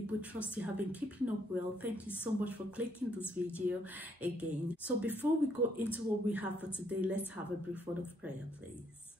people. Trust you have been keeping up well. Thank you so much for clicking this video again. So before we go into what we have for today, let's have a brief word of prayer, please.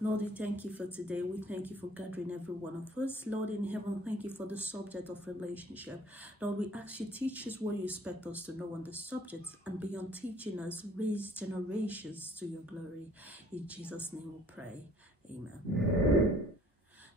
Lord, we thank you for today. We thank you for gathering every one of us. Lord in heaven, thank you for the subject of relationship. Lord, we ask you teach us what you expect us to know on the subject and beyond teaching us, raise generations to your glory. In Jesus' name we pray. Amen.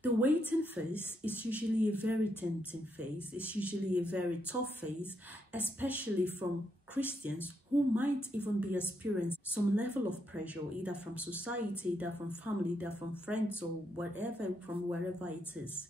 The waiting phase is usually a very tempting phase. It's usually a very tough phase, especially from Christians who might even be experiencing some level of pressure, either from society, either from family, either from friends, or whatever, from wherever it is.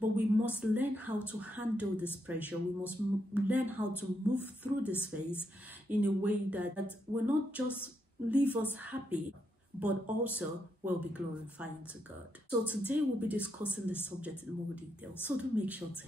But we must learn how to handle this pressure. We must learn how to move through this phase in a way that, that will not just leave us happy, but also will be glorifying to God. So today we'll be discussing this subject in more detail. So do make sure to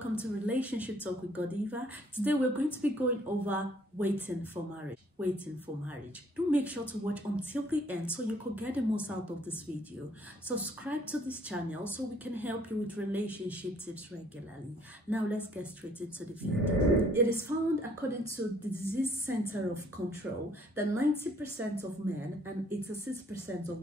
welcome to Relationship Talk with Godiva. Today we're going to be going over waiting for marriage. Waiting for marriage. Do make sure to watch until the end so you could get the most out of this video. Subscribe to this channel so we can help you with relationship tips regularly. Now let's get straight into the video. It is found according to the Disease Center of Control that 90% of men and 86% of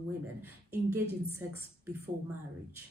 women engage in sex before marriage.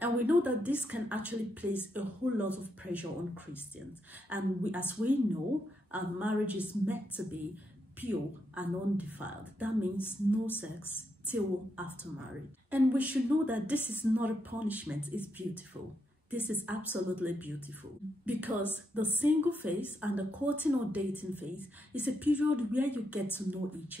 And we know that this can actually place a whole lot of pressure on Christians. And we, as we know, uh, marriage is meant to be pure and undefiled. That means no sex till after marriage. And we should know that this is not a punishment, it's beautiful. This is absolutely beautiful because the single phase and the courting or dating phase is a period where you get to know each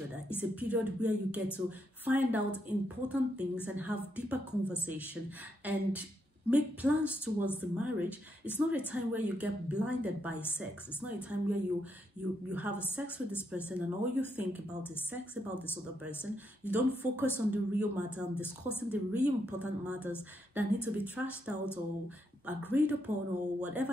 other. It's a period where you get to find out important things and have deeper conversation and make plans towards the marriage it's not a time where you get blinded by sex. It's not a time where you you you have a sex with this person and all you think about is sex about this other person. You don't focus on the real matter and discussing the real important matters that need to be trashed out or agreed upon or whatever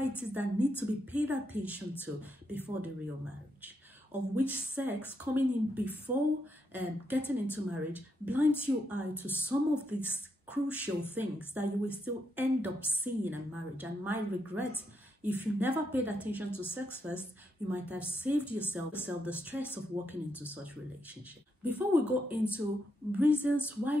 it is that need to be paid attention to before the real marriage. Of which sex coming in before um, getting into marriage blinds your eye to some of these crucial things that you will still end up seeing in marriage and my regret if you never paid attention to sex first, you might have saved yourself, yourself the stress of walking into such relationship. Before we go into reasons why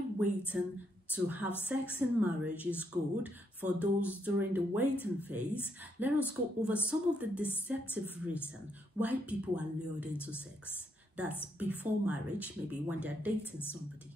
waiting to have sex in marriage is good for those during the waiting phase, let us go over some of the deceptive reasons why people are lured into sex. That's before marriage, maybe when they're dating somebody.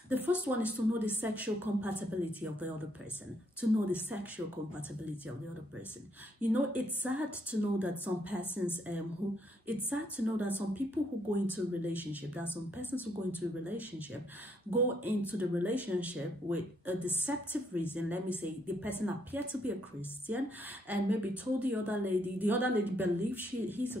The first one is to know the sexual compatibility of the other person, to know the sexual compatibility of the other person. You know, it's sad to know that some persons um who it's sad to know that some people who go into a relationship, that some persons who go into a relationship go into the relationship with a deceptive reason. Let me say the person appeared to be a Christian and maybe told the other lady, the other lady believed she he's a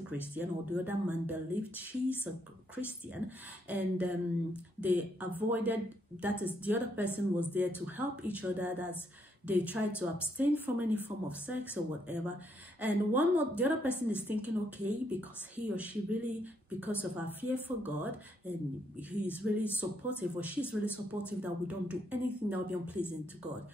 Christian or the other man believed she's a Christian and um, they avoided that is the other person was there to help each other that's they try to abstain from any form of sex or whatever and one of the other person is thinking okay because he or she really because of our fear for god and he is really supportive or she's really supportive that we don't do anything that will be unpleasing to god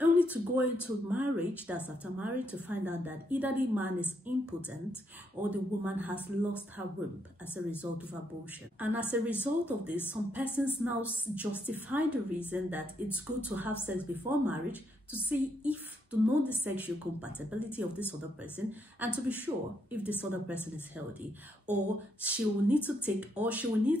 only to go into marriage, that's after marriage, to find out that either the man is impotent or the woman has lost her womb as a result of abortion. And as a result of this, some persons now justify the reason that it's good to have sex before marriage to see if to know the sexual compatibility of this other person and to be sure if this other person is healthy or she will need to take or she will need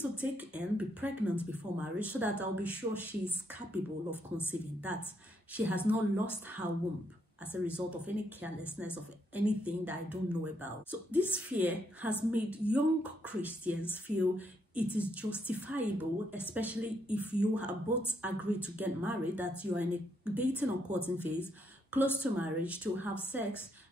to take and be pregnant before marriage so that I'll be sure she's capable of conceiving that she has not lost her womb as a result of any carelessness of anything that I don't know about. So this fear has made young Christians feel it is justifiable, especially if you have both agreed to get married, that you are in a dating or courting phase, close to marriage, to have sex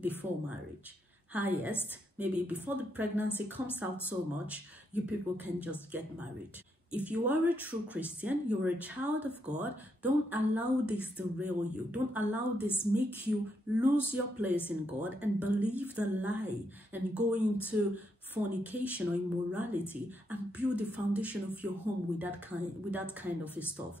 before marriage. Highest, maybe before the pregnancy comes out so much, you people can just get married. If you are a true Christian, you're a child of God, don't allow this to derail you. Don't allow this make you lose your place in God and believe the lie and go into fornication or immorality and build the foundation of your home with that kind with that kind of stuff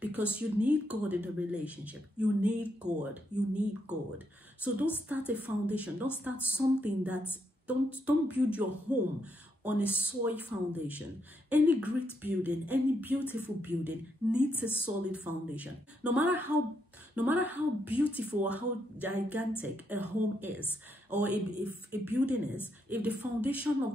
because you need God in the relationship. You need God. You need God. So don't start a foundation. Don't start something that's don't don't build your home on a soil foundation. Any great building, any beautiful building needs a solid foundation. No matter how no matter how beautiful or how gigantic a home is or if, if a building is if the foundation of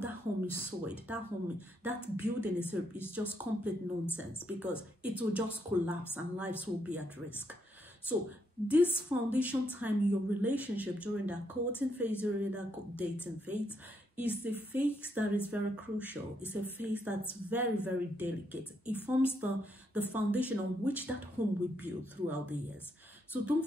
that home is soiled that home that building is, is just complete nonsense because it will just collapse and lives will be at risk so this foundation time your relationship during that courting phase during that dating phase is the phase that is very crucial. It's a phase that's very, very delicate. It forms the, the foundation on which that home will build throughout the years. So don't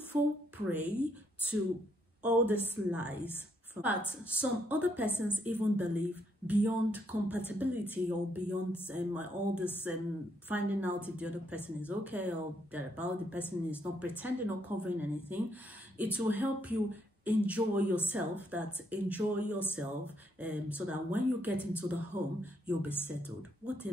fall prey to all these lies. But some other persons even believe beyond compatibility or beyond um, all this um, finding out if the other person is okay or that about the person is not pretending or covering anything. It will help you enjoy yourself that enjoy yourself um, so that when you get into the home you'll be settled. What a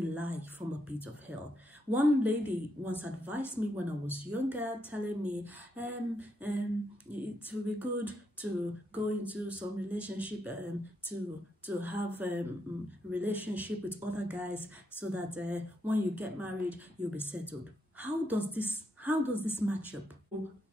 lie from a pit of hell. One lady once advised me when i was younger telling me um, um it will be good to go into some relationship um, to to have um relationship with other guys so that uh, when you get married you'll be settled. How does this how does this match up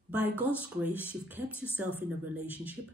by God's grace, you've kept yourself in a relationship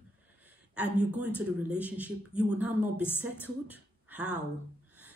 and you go into the relationship, you will now not be settled. How?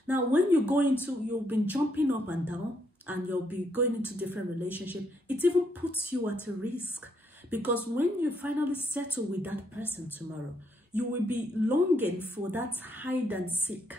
Now, when you go into, you've been jumping up and down and you'll be going into different relationship, it even puts you at a risk because when you finally settle with that person tomorrow, you will be longing for that hide and seek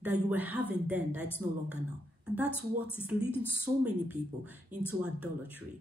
that you were having then that's no longer now. And that's what is leading so many people into idolatry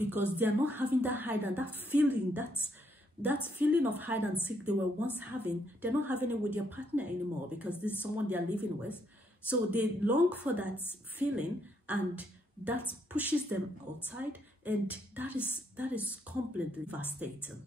because they are not having that hide and that feeling that's that feeling of hide and seek they were once having they're not having it with their partner anymore because this is someone they're living with. So they long for that feeling and that pushes them outside and that is that is completely devastating.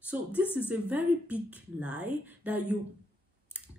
So this is a very big lie that you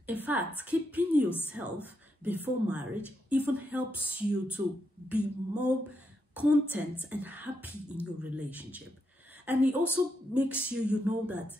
in fact keeping yourself before marriage even helps you to be more content and happy in your relationship. And it also makes you, you know that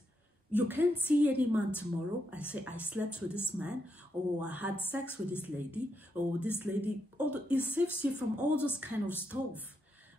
you can't see any man tomorrow I say I slept with this man or I had sex with this lady or this lady. It saves you from all those kind of stuff,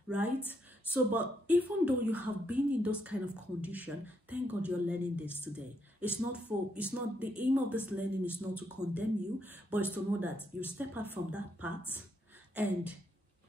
right? So, but even though you have been in those kind of condition, thank God you're learning this today. It's not for, it's not, the aim of this learning is not to condemn you, but it's to know that you step out from that path and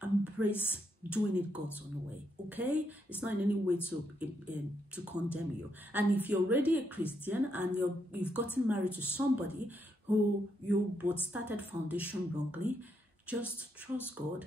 embrace doing it God's own way. Okay, it's not in any way to um, to condemn you. And if you're already a Christian and you're you've gotten married to somebody who you both started foundation wrongly, just trust God.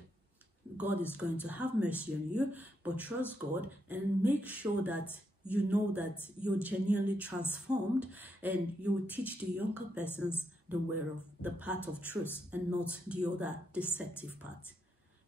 God is going to have mercy on you, but trust God and make sure that you know that you're genuinely transformed and you will teach the younger persons the way of the path of truth and not the other deceptive path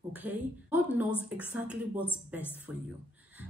okay? God knows exactly what's best for you.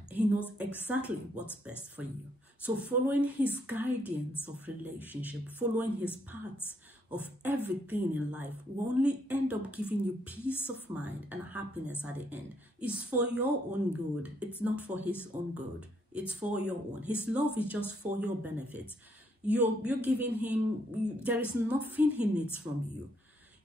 He knows exactly what's best for you. So following his guidance of relationship following his paths of everything in life will only end up giving you peace of mind and happiness at the end. It's for your own good. It's not for his own good. It's for your own. His love is just for your benefit you're you're giving him you, there is nothing he needs from you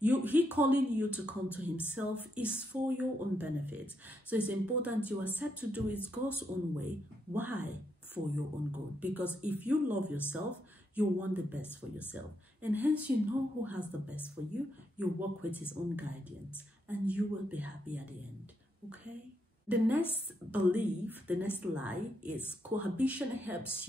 you he calling you to come to himself is for your own benefit. So it's important you accept to do it god's own way. Why? For your own good. Because if you love yourself you want the best for yourself. And hence you know who has the best for you. You work with his own guidance and you will be happy at the end. Okay? The next belief the next lie is cohabitation helps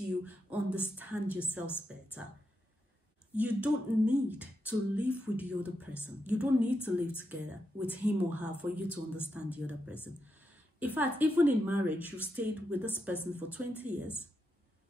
you understand yourselves better you don't need to live with the other person. You don't need to live together with him or her for you to understand the other person. In fact, even in marriage, you've stayed with this person for 20 years.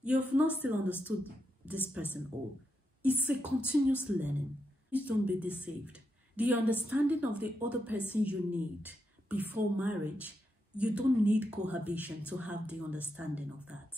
you've not still understood this person all. It's a continuous learning. Please don't be deceived. The understanding of the other person you need before marriage, you don't need cohabitation to have the understanding of that.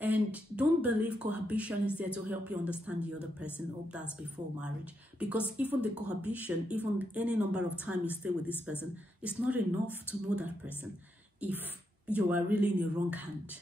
And don't believe cohabitation is there to help you understand the other person. Hope that's before marriage. Because even the cohabitation, even any number of time you stay with this person, it's not enough to know that person if you are really in the wrong hand.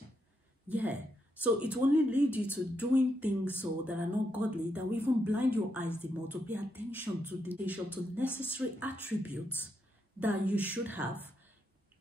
Yeah. So it only lead you to doing things so that are not godly, that will even blind your eyes the more to pay attention to the attention to necessary attributes that you should have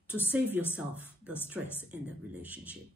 to save yourself the stress in the relationship.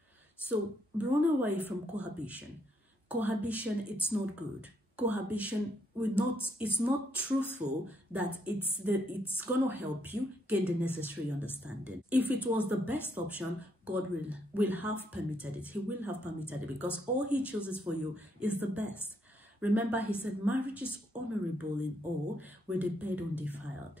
So run away from cohabitation. Cohabitation, it's not good. Cohabitation will not, it's not truthful that it's the, it's gonna help you get the necessary understanding. If it was the best option, God will, will have permitted it. He will have permitted it because all he chooses for you is the best. Remember, he said marriage is honorable in all with the bed undefiled.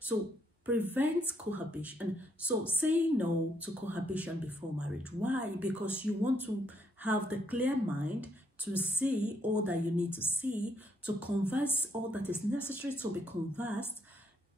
So prevents cohabitation. So say no to cohabitation before marriage. Why? Because you want to have the clear mind to see all that you need to see, to converse all that is necessary to be conversed,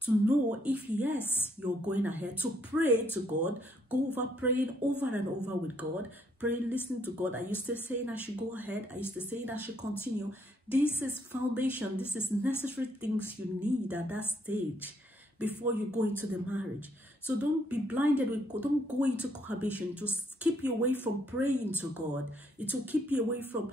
to know if yes, you're going ahead, to pray to God, go over praying over and over with God, praying, listening to God. Are you still saying I should go ahead? Are you still saying I should continue? This is foundation. This is necessary things you need at that stage before you go into the marriage. So don't be blinded with, don't go into cohabitation. Just keep you away from praying to God. It will keep you away from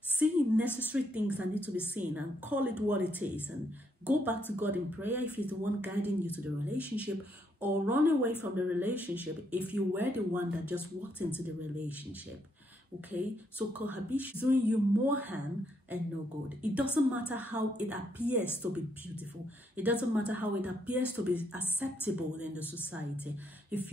seeing necessary things that need to be seen and call it what it is and go back to God in prayer if He's the one guiding you to the relationship or run away from the relationship if you were the one that just walked into the relationship okay? So cohabitation is doing you more harm and no good. It doesn't matter how it appears to be beautiful. It doesn't matter how it appears to be acceptable in the society. If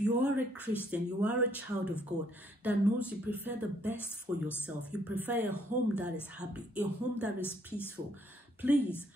you are a christian you are a child of god that knows you prefer the best for yourself. You prefer a home that is happy a home that is peaceful. Please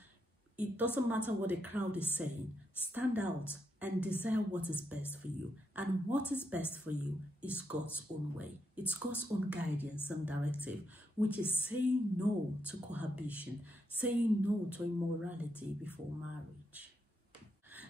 it doesn't matter what the crowd is saying. Stand out and desire what is best for you. And what is best for you is God's own way. It's God's own guidance and directive, which is saying no to cohabitation, saying no to immorality before marriage.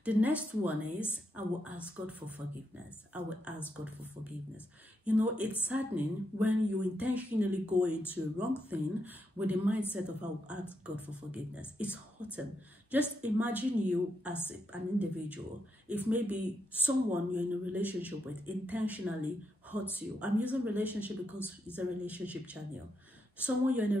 The next one is I will ask God for forgiveness. I will ask God for forgiveness. You know, it's saddening when you intentionally go into a wrong thing with the mindset of I will ask God for forgiveness. It's hurting. Just imagine you as an individual. If maybe someone you're in a relationship with intentionally hurts you. I'm using relationship because it's a relationship channel someone you're in a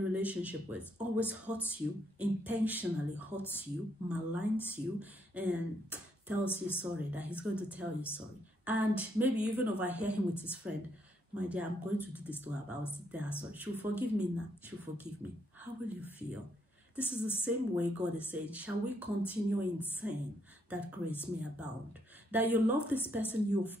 relationship with always hurts you, intentionally hurts you, maligns you, and tells you sorry, that he's going to tell you sorry. And maybe even overhear him with his friend, my dear, I'm going to do this to her, but I'll sit there, sorry. She'll forgive me now. She'll forgive me. How will you feel? This is the same way God is saying, shall we continue in sin that grace may abound? That you love this person, you of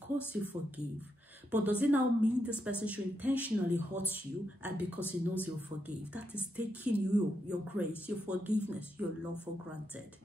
course you forgive. But does it now mean this person should intentionally hurt you and because he knows you'll forgive? That is taking you, your grace, your forgiveness, your love for granted.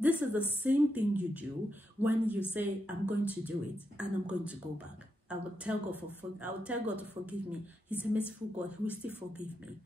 This is the same thing you do when you say, I'm going to do it and I'm going to go back. I will tell God for, for I will tell God to forgive me. He's a merciful God. He will still forgive me.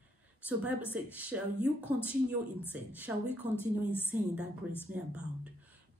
So Bible says, shall you continue in sin? Shall we continue in sin that grace may abound?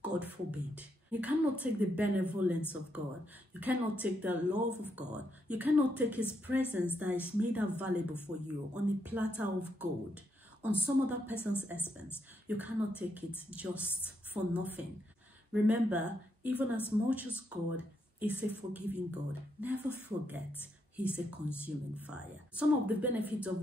God forbid. You cannot take the benevolence of God. You cannot take the love of God. You cannot take his presence that is made available for you on a platter of gold on some other person's expense. You cannot take it just for nothing. Remember, even as much as God is a forgiving God, never forget He's a consuming fire. Some of the benefits of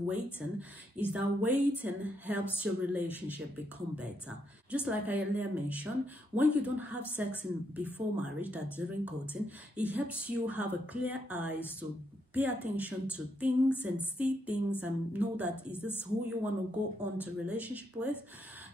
waiting is that waiting helps your relationship become better. Just like I earlier mentioned, when you don't have sex in before marriage, that during courting, it helps you have a clear eyes to pay attention to things and see things and know that is this who you want to go on to relationship with.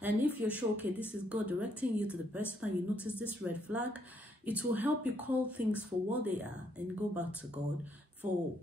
And if you're sure, okay, this is God directing you to the person and you notice this red flag, it will help you call things for what they are and go back to God for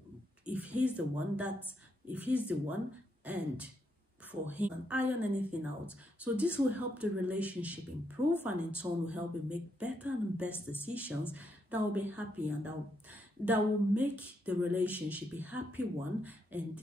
if he's the one that's if he's the one and for him and iron anything out so this will help the relationship improve and in turn will help you make better and best decisions that will be happy and that will, that will make the relationship a happy one and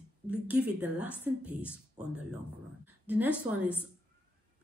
give it the lasting pace on the long run. The next one is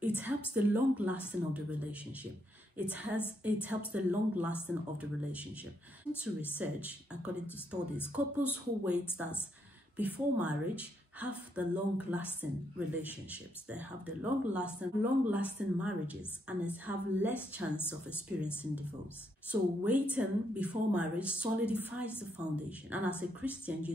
it helps the long lasting of the relationship. It has it helps the long lasting of the relationship. Into research, according to studies, couples who wait that's before marriage have the long lasting relationships. They have the long lasting, long lasting marriages and have less chance of experiencing divorce. So waiting before marriage solidifies the foundation. And as a Christian, you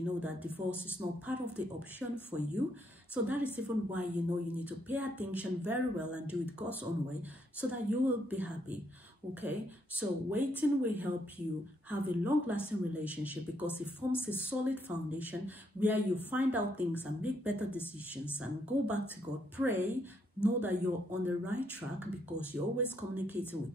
know that divorce is not part of the option for you. So that is even why you know you need to pay attention very well and do it God's own way so that you will be happy okay? So waiting will help you have a long-lasting relationship because it forms a solid foundation where you find out things and make better decisions and go back to god. Pray know that you're on the right track because you're always communicating with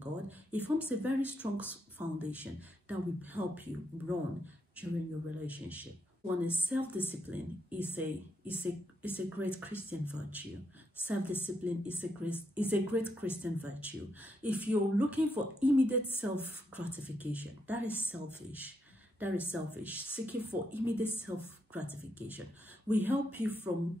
god. It forms a very strong foundation that will help you run during your relationship one is self-discipline is a is a is a great christian virtue. Self-discipline is a great is a great christian virtue. If you're looking for immediate self-gratification that is selfish. That is selfish. Seeking for immediate self-gratification we help you from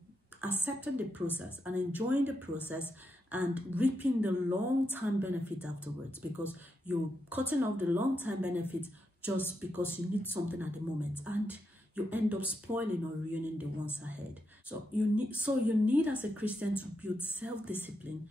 accepting the process and enjoying the process and reaping the long-term benefit afterwards because you're cutting off the long-term benefit just because you need something at the moment. And you end up spoiling or ruining the ones ahead. So you need so you need as a Christian to build self-discipline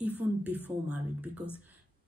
even before marriage because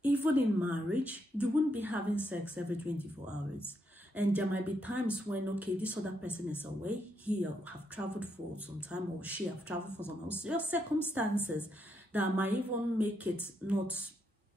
even in marriage, you wouldn't be having sex every 24 hours. And there might be times when, okay, this other person is away, he have traveled for some time or she have traveled for some. There are circumstances that might even make it not,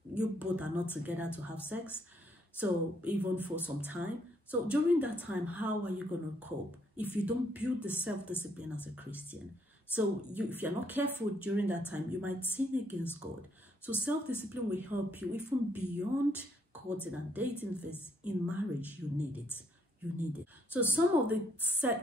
you both are not together to have sex. So even for some time. So during that time, how are you going to cope if you don't build the self-discipline as a Christian? So you, if you're not careful during that time, you might sin against God. So self-discipline will help you even beyond courting and dating phase. In marriage, you need it. You need it. So some of the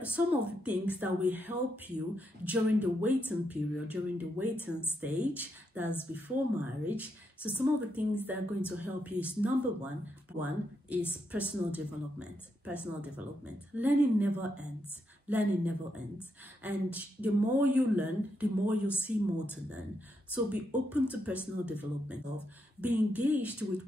some of the things that will help you during the waiting period, during the waiting stage, that's before marriage, so some of the things that are going to help you is number one, one is personal development. Personal development. Learning never ends. Learning never ends. And the more you learn, the more you see more to learn. So be open to personal development of be engaged with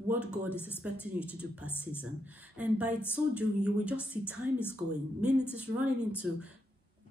what God is expecting you to do per season. And by so doing, you will just see time is going. Minutes is running into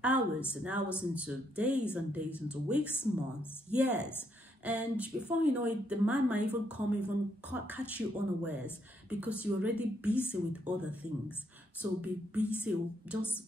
hours and hours into days and days into weeks, months, years. And before you know it, the man might even come, even catch you unawares because you're already busy with other things. So be busy, just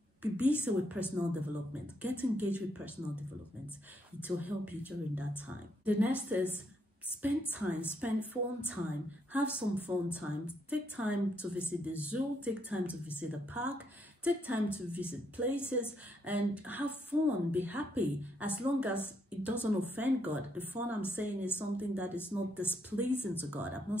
be busy with personal development. Get engaged with personal development. It will help you during that time. The next is spend time, spend fun time, have some fun time. Take time to visit the zoo, take time to visit the park, Take time to visit places and have fun, be happy, as long as it doesn't offend God. The fun I'm saying is something that is not displeasing to God. I'm not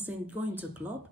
saying going to club.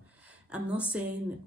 I'm not saying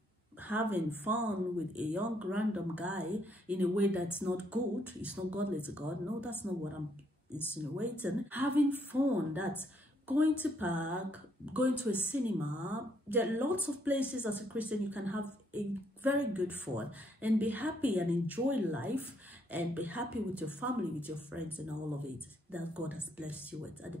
having fun with a young random guy in a way that's not good. It's not godly to God. No, that's not what I'm insinuating. Having fun, that's going to park, going to a cinema. There are lots of places as a Christian you can have a very good fun and be happy and enjoy life and be happy with your family, with your friends and all of it that God has blessed you with at the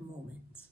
moment.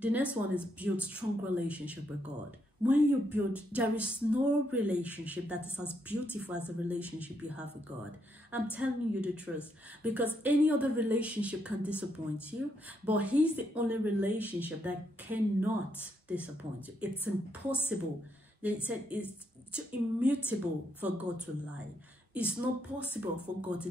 The next one is build strong relationship with God when you build, there is no relationship that is as beautiful as the relationship you have with God. I'm telling you the truth because any other relationship can disappoint you, but He's the only relationship that cannot disappoint you. It's impossible. They said it's immutable for God to lie. It's not possible for God to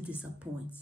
disappoint.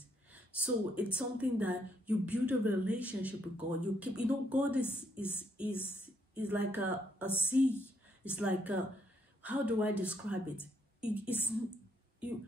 So it's something that you build a relationship with God. You keep, you know, God is is is is like a, a sea it's like, uh, how do I describe it? it? It's you.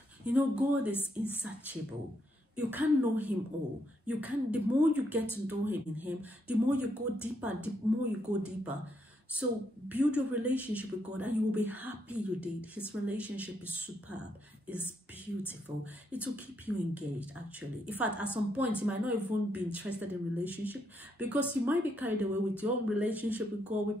You know, God is insatiable. You can't know Him all. You can. The more you get to know Him in Him, the more you go deeper. The more you go deeper. So build your relationship with God and you will be happy you did. His relationship is superb, is beautiful. It will keep you engaged actually. In fact, at some point you might not even be interested in relationship because you might be carried away with your own relationship with God, with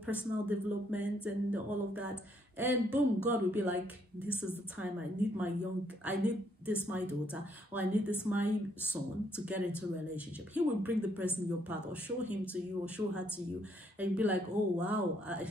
personal development and all of that. And boom god will be like this is the time i need my young i need this my daughter or i need this my son to get into a relationship. He will bring the person your path or show him to you or show her to you and be like oh wow I,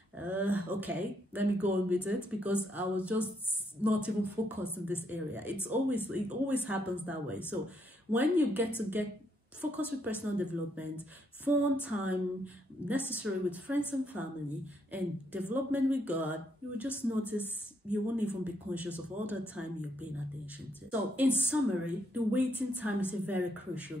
uh, okay let me go on with it because i was just not even focused in this area. It's always it always happens that way. So when you get to get focus with personal development, fun time necessary with friends and family, and development with God, you will just notice you won't even be conscious of all the time you're paying attention to. So, in summary, the waiting time is a very crucial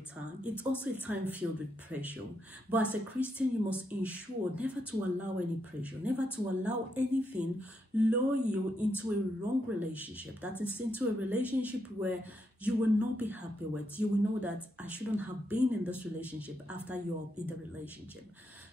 time. It's also a time filled with pressure. But as a Christian, you must ensure never to allow any pressure, never to allow anything lure you into a wrong relationship. That is, into a relationship where you will not be happy with. You will know that I shouldn't have been in this relationship after in the relationship.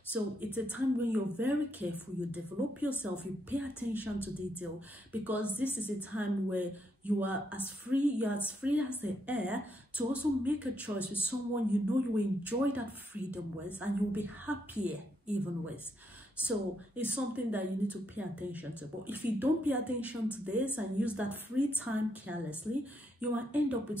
So it's a time when you're very careful, you develop yourself, you pay attention to detail because this is a time where you are as free, you're as free as the air to also make a choice with someone you know you enjoy that freedom with and you'll be happier even with. So it's something that you need to pay attention to. But if you don't pay attention to this and use that free time carelessly, you will end up with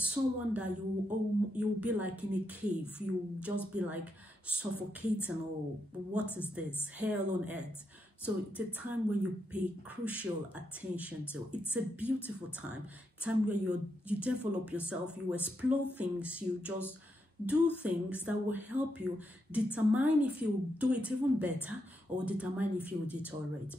someone that you you'll be like in a cave. You'll just be like suffocating or what is this? Hell on earth. So it's a time when you pay crucial attention to. It's a beautiful time. Time where you you develop yourself, you explore things, you just do things that will help you determine if you do it even better or determine if you deteriorate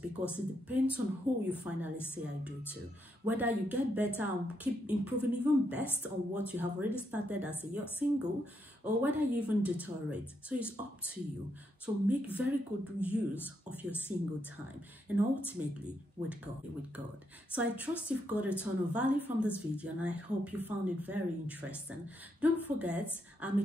because it depends on who you finally say I do to. Whether you get better and keep improving even best on what you have already started as a single or whether you even deteriorate. So it's up to you. So make very good use of your single time and ultimately with God. With God. So I trust you've got a ton of value from this video and I hope you found it very interesting. Don't forget, I'm a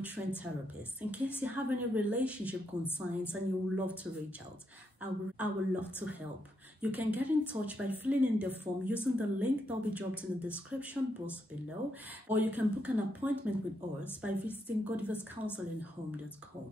trained therapist. In case you have any relationship concerns and you would love to reach out, I would, I would love to help. You can get in touch by filling in the form using the link that will be dropped in the description box below, or you can book an appointment with us by visiting godivascounsellinghome.com.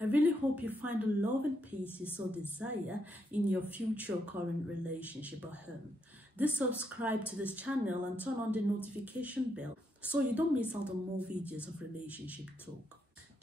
I really hope you find the love and peace you so desire in your future current relationship or home. Do subscribe to this channel and turn on the notification bell so you don't miss out on more videos of relationship talk.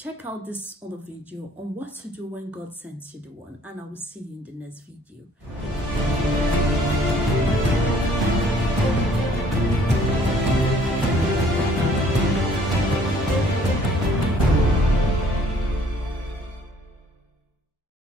Check out this other video on what to do when God sends you the one and I will see you in the next video.